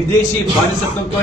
విదేశీ బానిసత్వంతో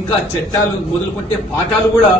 ఇంకా చట్టాలు మొదలుకొంటే పాఠాలు కూడా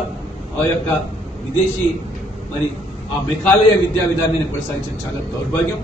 ఆ యొక్క విదేశీ మరి ఆ మెకాలయ విద్యా విధానాన్ని కొనసాగించడం చాలా దౌర్భాగ్యం.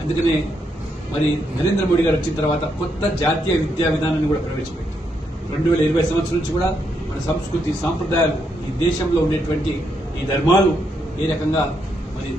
అందుకనే మరి నరేంద్ర మోడీ గారు వచ్చిన తర్వాత కొత్త జాతీయ విద్యా విధానాన్ని కూడా ప్రవేశపెట్టారు. రెండు వేల ఇరవై సంవత్సరం నుంచి కూడా మన సంస్కృతి సాంప్రదాయాలు ఈ దేశంలో ఉండేటువంటి ఈ ధర్మాలు ఏ రకంగా మరి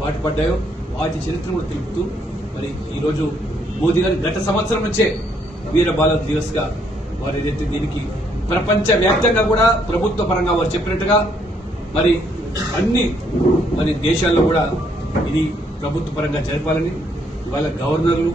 పాటుపడ్డాయో వాటి చరిత్ర కూడా తెలుపుతూ మరి ఈరోజు మోదీ గారు గత సంవత్సరం నుంచే వీర బాల దివస్గా వారు ఏదైతే దీనికి ప్రపంచ వ్యాప్తంగా కూడా ప్రభుత్వ పరంగా వారు చెప్పినట్టుగా మరి అన్ని మరి దేశాల్లో కూడా ఇది ప్రభుత్వ పరంగా జరపాలని ఇవాళ గవర్నర్లు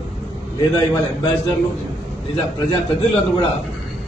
లేదా ఇవాళ అంబాసిడర్లు లేదా ప్రజాప్రతినిధులందరూ కూడా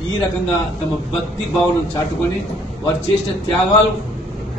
ఈ రకంగా తమ భక్తి భావనను చాటుకొని వారు చేసిన త్యాగాలు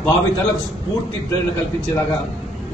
భావితలకు స్ఫూర్తి ప్రేరణ కల్పించేలాగా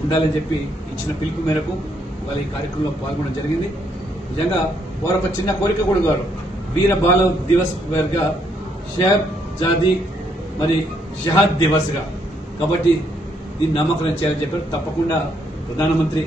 ఉండాలని చెప్పి ఇచ్చిన పిలుపు మేరకు వాళ్ళ ఈ కార్యక్రమంలో పాల్గొనడం జరిగింది. నిజంగా వారు ఒక చిన్న కోరిక కూడా గారు వీర బాల దివస్గా షేబ్ జాదీ మరి షహాద్ దివస్గా కాబట్టి దీన్ని నామకరణం చేయాలని చెప్పారు. తప్పకుండా ప్రధానమంత్రి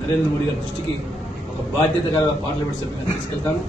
నరేంద్ర మోడీ గారి దృష్టికి ఒక బాధ్యత గల పార్లమెంట్ సభ్యులను తీసుకెళ్తాను.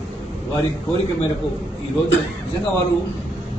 వారి కోరిక మేరకు ఈ రోజు నిజంగా వారు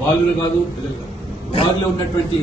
బాలులు కాదు పిల్లలు వారిలో ఉన్నటువంటి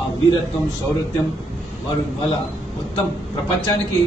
ఆ వీరత్వం శౌరత్యం వారు వాళ్ళ మొత్తం ప్రపంచానికి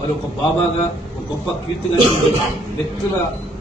వారు ఒక బాబాగా ఒక గొప్ప కీర్తిగా వ్యక్తుల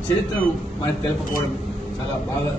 చరిత్రను మనకు తెలుపుకోవడం చాలా బాగా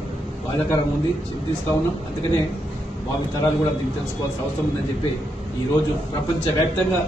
బాధాకరంగా ఉంది. చింతిస్తూ ఉన్నాం. అందుకనే భావి తరాలు కూడా దీన్ని తెలుసుకోవాల్సిన అవసరం ఉందని చెప్పి ఈరోజు ప్రపంచవ్యాప్తంగా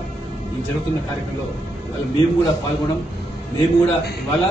ఈ జరుగుతున్న కార్యక్రమంలో వాళ్ళు మేము కూడా పాల్గొనడం మేము కూడా ఇవాళ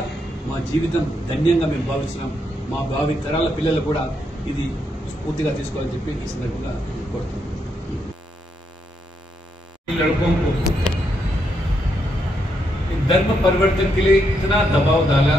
మా జీవితం ధన్యంగా మేము భావిస్తున్నాం. మా భావి తరాల పిల్లలు కూడా ఇది స్ఫూర్తిగా తీసుకోవాలని చెప్పి ఈ సందర్భంగా కోరుతున్నాం. धर्म परिवर्तन के लिए इतना दबाव डाला,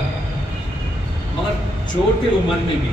मगर छोटे उम्र में भी।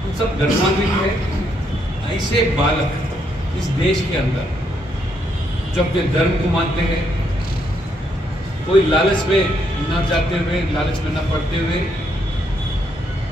हम सब गर्मान्वित है। ऐसे बालक इस देश के अंदर जो अपने धर्म को मानते हैं, कोई लालच में न जाते हुए, लालच में न पड़ते हुए,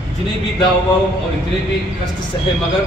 इतने भी दाव और इतने भी कष्ट सहे, मगर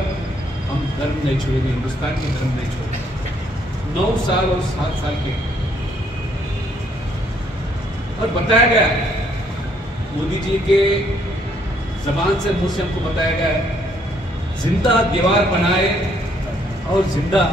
हम धर्म नहीं छोड़ेंगे, हिंदुस्तान के धर्म नहीं छोड़ेंगे। नौ साल और सात साल के और बताया गया मोदी जी के जबान से मुँह से हमको बताया गया है। ज़िंदा दीवार बनाए और ज़िंदा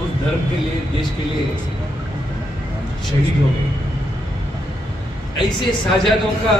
उस धर्म के लिए, देश के लिए शहीद हो गए। ऐसे साजादों का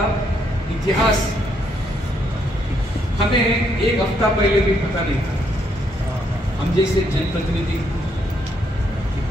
इतिहास हमें एक हफ़्ता पहले भी पता नहीं था। हम जैसे जनप्रतिनिधि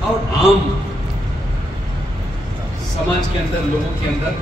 और आम समाज के अंदर, लोगों के अंदर।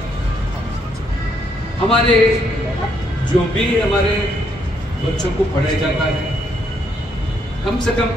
हमारे जो भी हमारे बच्चों को पढ़ाया जाता है, कम से कम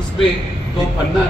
उसमें दो पन्ना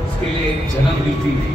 उसके लिए जन्म मिलती है।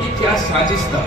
ये क्या साजिश था?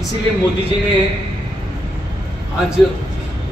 इसीलिए मोदी जी ने आज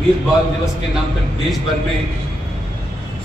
वीर बाल दिवस के नाम पर देश भर में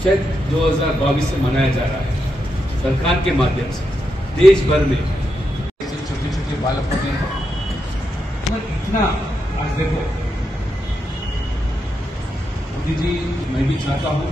शायद 2022 से मनाया जा रहा है। सरकार के माध्यम से देश भर में। छोटे छोटे बालक होते हैं इतना, आज देखो। मोदी जी मैं भी चाहता हूँ,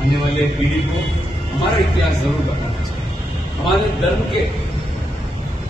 आने वाले पीढ़ी को हमारा इतिहास ज़रूर बताना चाहिए। हमारे धर्म के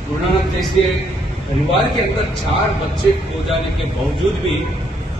गुरु नानक देश के परिवार के अंदर चार बच्चे हो जाने के बावजूद भी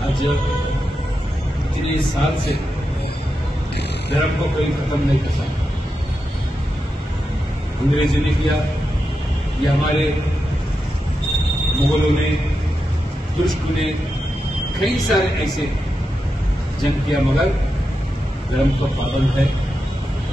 आज इतने साल से धर्म को कोई खत्म नहीं कर सकता। अंग्रेज़ों ने किया या हमारे मुगलों ने, तुर्क ने कई सारे ऐसे जंग किया, मगर धर्म तो पाबंद है,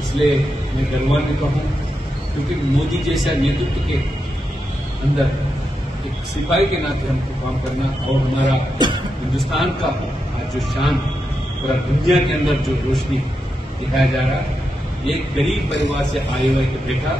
इसलिए मैं गर्वान्वित हूँ क्योंकि मोदी जैसा नेतृत्व के अंदर एक सिपाही के नाते हमको काम करना और हमारा हिंदुस्तान का आज जो शान, पूरा दुनिया के अंदर जो रोशनी दिखाया जा रहा है एक गरीब परिवार से आए हुए एक बेटा,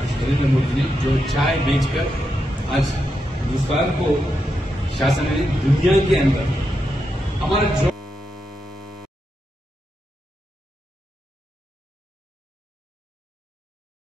आज नरेंद्र मोदी ने, जो चाय बेचकर आज हिंदुस्तान को, शासन ने दुनिया के अंदर, हमारा